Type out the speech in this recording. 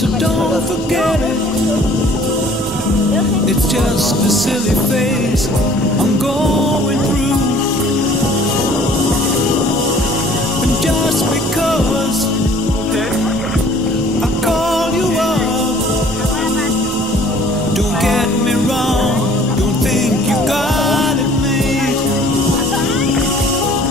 So don't forget it. It's just a silly face.